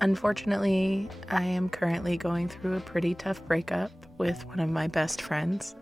Unfortunately, I am currently going through a pretty tough breakup with one of my best friends.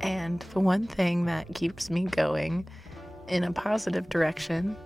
And the one thing that keeps me going in a positive direction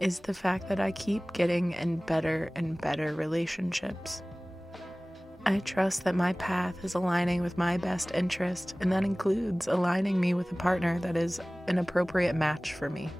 is the fact that I keep getting in better and better relationships. I trust that my path is aligning with my best interest, and that includes aligning me with a partner that is an appropriate match for me.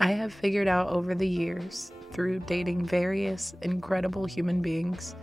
I have figured out over the years through dating various incredible human beings,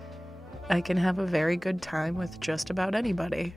I can have a very good time with just about anybody.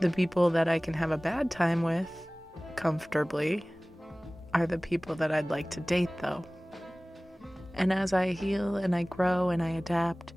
The people that I can have a bad time with, comfortably, are the people that I'd like to date, though. And as I heal and I grow and I adapt,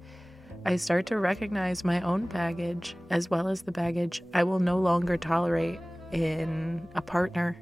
I start to recognize my own baggage as well as the baggage I will no longer tolerate in a partner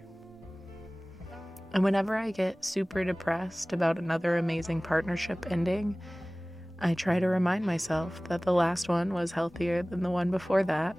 and whenever I get super depressed about another amazing partnership ending, I try to remind myself that the last one was healthier than the one before that,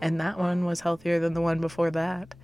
and that one was healthier than the one before that.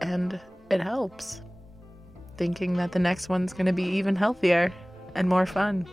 And it helps. Thinking that the next one's going to be even healthier and more fun.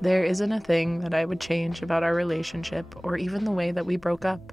There isn't a thing that I would change about our relationship or even the way that we broke up.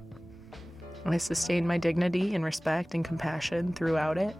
I sustained my dignity and respect and compassion throughout it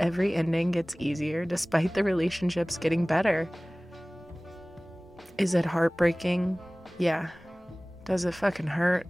every ending gets easier despite the relationships getting better. Is it heartbreaking? Yeah. Does it fucking hurt?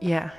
Yeah.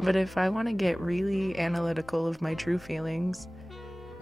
But if I want to get really analytical of my true feelings,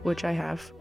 which I have,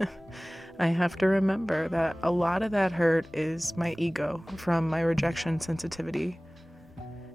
I have to remember that a lot of that hurt is my ego from my rejection sensitivity.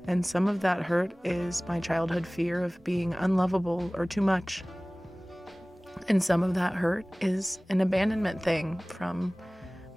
And some of that hurt is my childhood fear of being unlovable or too much and some of that hurt is an abandonment thing from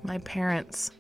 my parents.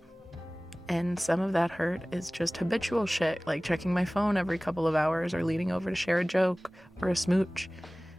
And some of that hurt is just habitual shit, like checking my phone every couple of hours or leaning over to share a joke or a smooch.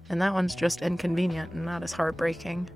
And that one's just inconvenient and not as heartbreaking.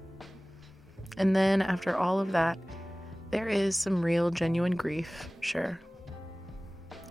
And then after all of that, there is some real, genuine grief, sure.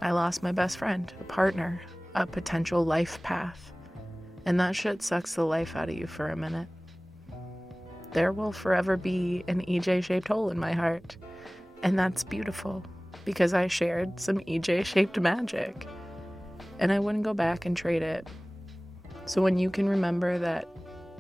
I lost my best friend, a partner, a potential life path. And that shit sucks the life out of you for a minute. There will forever be an EJ shaped hole in my heart. And that's beautiful because I shared some EJ shaped magic. And I wouldn't go back and trade it. So when you can remember that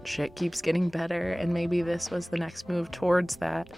shit keeps getting better and maybe this was the next move towards that,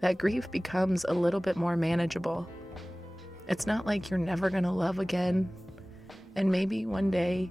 that grief becomes a little bit more manageable. It's not like you're never going to love again. And maybe one day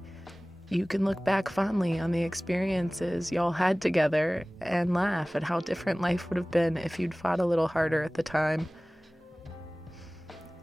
you can look back fondly on the experiences y'all had together and laugh at how different life would have been if you'd fought a little harder at the time.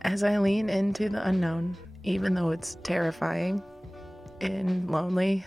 As I lean into the unknown, even though it's terrifying and lonely,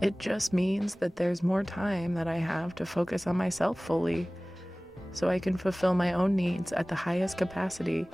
it just means that there's more time that I have to focus on myself fully so I can fulfill my own needs at the highest capacity,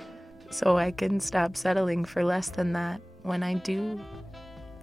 so I can stop settling for less than that when I do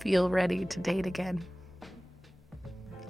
feel ready to date again.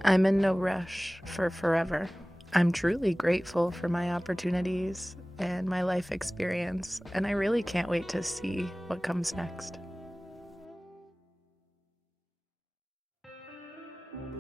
I'm in no rush for forever. I'm truly grateful for my opportunities and my life experience, and I really can't wait to see what comes next.